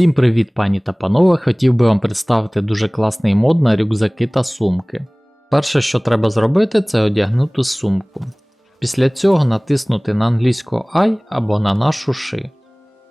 Всім привіт, пані та панове! Хотів би вам представити дуже класний мод на рюкзаки та сумки. Перше, що треба зробити, це одягнути сумку. Після цього натиснути на англійську I або на нашу ши.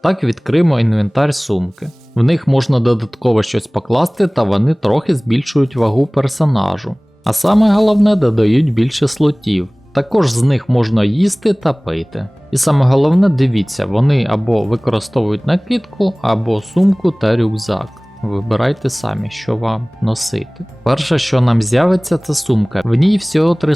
Так відкриємо інвентар сумки. В них можна додатково щось покласти, та вони трохи збільшують вагу персонажу. А саме головне додають більше слотів. Також з них можна їсти та пити. І саме головне, дивіться, вони або використовують накидку, або сумку та рюкзак. Вибирайте самі, що вам носити. Перше, що нам з'явиться, це сумка. В ній всього три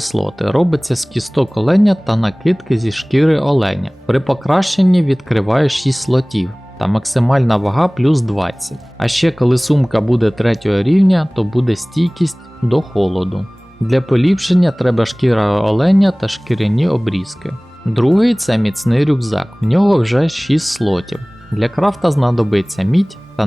слоти. Робиться з кісток оленя та накидки зі шкіри оленя. При покращенні відкриває 6 слотів. Та максимальна вага плюс 20. А ще коли сумка буде третього рівня, то буде стійкість до холоду. Для поліпшення треба шкіра оленя та шкіряні обрізки. Другий це міцний рюкзак, в нього вже 6 слотів. Для крафта знадобиться мідь та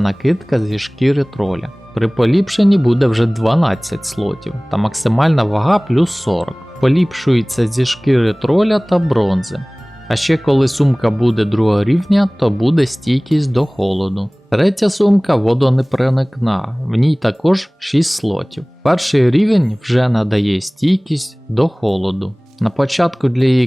накидка зі шкіри троля. При поліпшенні буде вже 12 слотів та максимальна вага плюс 40. Поліпшується зі шкіри троля та бронзи. А ще коли сумка буде другого рівня, то буде стійкість до холоду. Третя сумка водонепроникна, в ній також 6 слотів. Перший рівень вже надає стійкість до холоду. На початку для її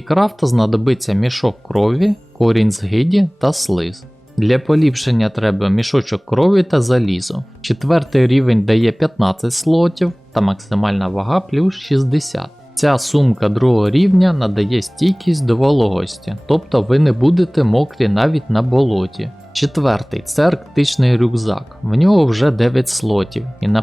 крафта знадобиться мішок крові, корінь з гиді та слиз. Для поліпшення треба мішочок крові та залізо. Четвертий рівень дає 15 слотів та максимальна вага плюс 60. Ця сумка другого рівня надає стійкість до вологості, тобто ви не будете мокрі навіть на болоті. Четвертий це арктичний рюкзак, в нього вже 9 слотів і на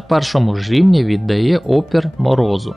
першому ж рівні віддає опір морозу.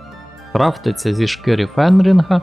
Крафтиться зі шкіри фенрінга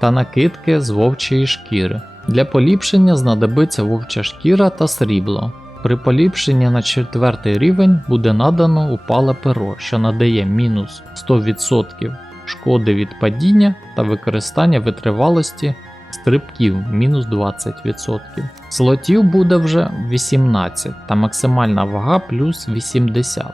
та накидки з вовчої шкіри. Для поліпшення знадобиться вовча шкіра та срібло. При поліпшенні на четвертий рівень буде надано упале перо, що надає мінус 100% шкоди від падіння та використання витривалості стрибків мінус 20%. Слотів буде вже 18 та максимальна вага плюс 80.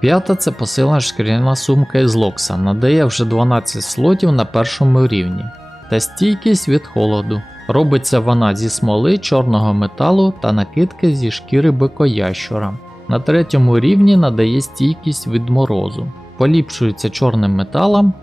П'ята це посилена шкіряна сумка із локса, надає вже 12 слотів на першому рівні. Та стійкість від холоду. Робиться вона зі смоли чорного металу та накидки зі шкіри бикоящура. На третьому рівні надає стійкість від морозу. Поліпшується чорним металом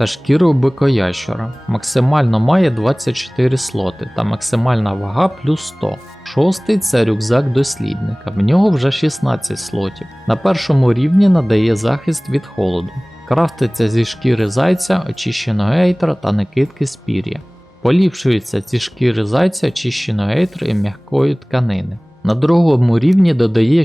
та шкірою бикоящура. Максимально має 24 слоти та максимальна вага плюс 100. Шостий це рюкзак дослідника, в нього вже 16 слотів. На першому рівні надає захист від холоду. Крафтиться зі шкіри зайця, очищеного ейтра та накидки з пір'я. Поліпшується зі шкіри зайця, очищеного ейтра і м'якої тканини. На другому рівні додає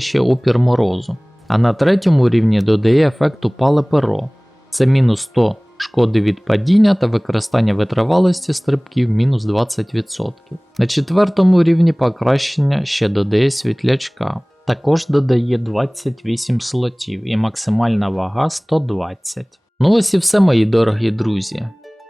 ще опір морозу, а на третьому рівні додає ефект упале перо. Це мінус 100 шкоди від падіння та використання витривалості стрибків мінус 20%. На четвертому рівні покращення ще додає світлячка. Також додає 28 слотів і максимальна вага 120. Ну ось і все, мої дорогі друзі.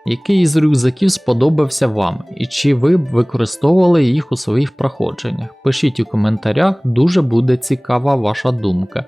Який із рюкзаків сподобався вам, і чи ви б використовували їх у своїх проходженнях? Пишіть у коментарях, дуже буде цікава ваша думка.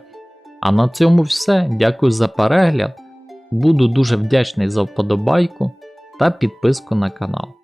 А на цьому все. Дякую за перегляд. Буду дуже вдячний за вподобайку та підписку на канал.